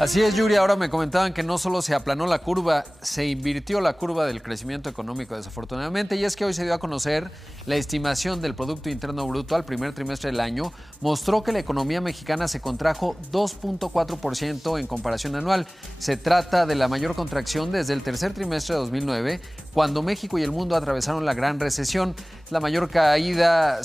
Así es, Yuri. Ahora me comentaban que no solo se aplanó la curva, se invirtió la curva del crecimiento económico, desafortunadamente. Y es que hoy se dio a conocer la estimación del Producto Interno Bruto al primer trimestre del año. Mostró que la economía mexicana se contrajo 2.4% en comparación anual. Se trata de la mayor contracción desde el tercer trimestre de 2009, cuando México y el mundo atravesaron la gran recesión. La mayor caída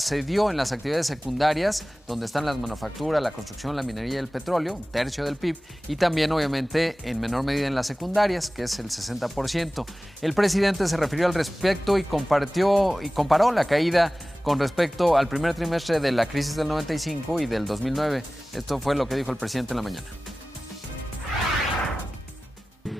se dio en las actividades secundarias, donde están las manufacturas, la construcción, la minería y el petróleo, un tercio del PIB, y también obviamente en menor medida en las secundarias, que es el 60%. El presidente se refirió al respecto y compartió y comparó la caída con respecto al primer trimestre de la crisis del 95 y del 2009. Esto fue lo que dijo el presidente en la mañana.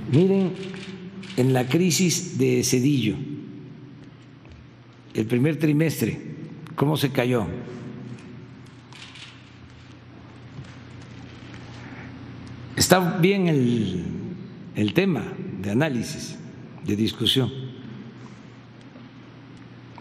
Miren, en la crisis de Cedillo, el primer trimestre, ¿cómo se cayó? Está bien el, el tema de análisis, de discusión.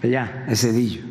Allá, es Cedillo.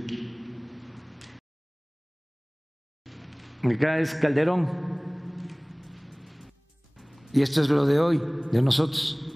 Acá es Calderón. Y esto es lo de hoy, de nosotros.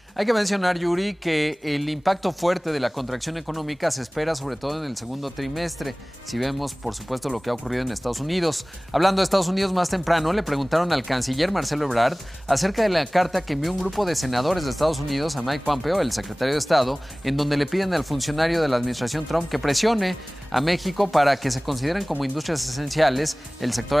Hay que mencionar, Yuri, que el impacto fuerte de la contracción económica se espera sobre todo en el segundo trimestre, si vemos, por supuesto, lo que ha ocurrido en Estados Unidos. Hablando de Estados Unidos más temprano, le preguntaron al canciller Marcelo Ebrard acerca de la carta que envió un grupo de senadores de Estados Unidos a Mike Pompeo, el secretario de Estado, en donde le piden al funcionario de la administración Trump que presione a México para que se consideren como industrias esenciales el sector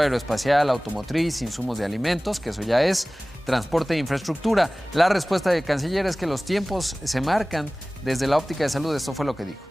aeroespacial, automotriz, insumos de alimentos, que eso ya es, transporte e infraestructura. La respuesta del canciller es que los tiempos se marcan desde la óptica de salud. Esto fue lo que dijo.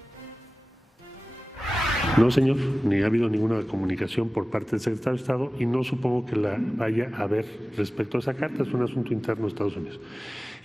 No, señor, ni ha habido ninguna comunicación por parte del secretario de Estado y no supongo que la vaya a haber respecto a esa carta, es un asunto interno de Estados Unidos.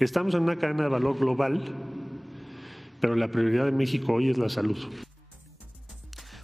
Estamos en una cadena de valor global, pero la prioridad de México hoy es la salud.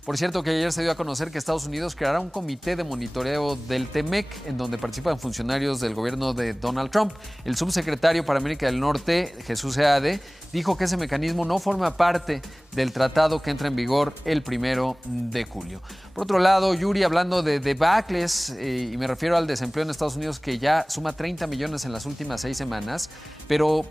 Por cierto, que ayer se dio a conocer que Estados Unidos creará un comité de monitoreo del TEMEC, en donde participan funcionarios del gobierno de Donald Trump. El subsecretario para América del Norte, Jesús Seade, dijo que ese mecanismo no forma parte del tratado que entra en vigor el primero de julio. Por otro lado, Yuri, hablando de debacles, eh, y me refiero al desempleo en Estados Unidos que ya suma 30 millones en las últimas seis semanas, pero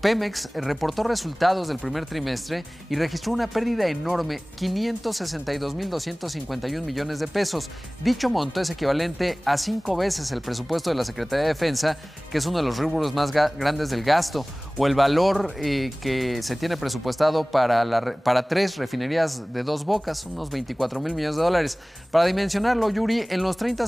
Pemex reportó resultados del primer trimestre y registró una pérdida enorme, 562.251 millones de pesos. Dicho monto es equivalente a cinco veces el presupuesto de la Secretaría de Defensa, que es uno de los rubros más grandes del gasto, o el valor eh, que se tiene presupuestado para, para tres refinerías de dos bocas, unos 24 mil millones de dólares. Para dimensionarlo, Yuri, en los 30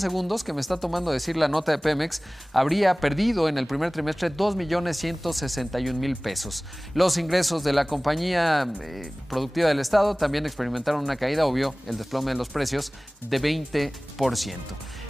segundos que me está tomando decir la nota de Pemex, habría perdido en el primer trimestre 2 millones 161 mil pesos. Los ingresos de la compañía eh, productiva del Estado también experimentaron una caída, obvio, el desplome de los precios de 20%.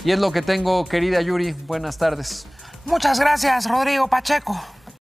Y es lo que tengo, querida Yuri. Buenas tardes. Muchas gracias, Rodrigo Pacheco.